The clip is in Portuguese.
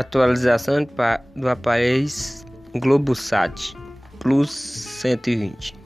Atualização do aparelho Globosat Plus 120.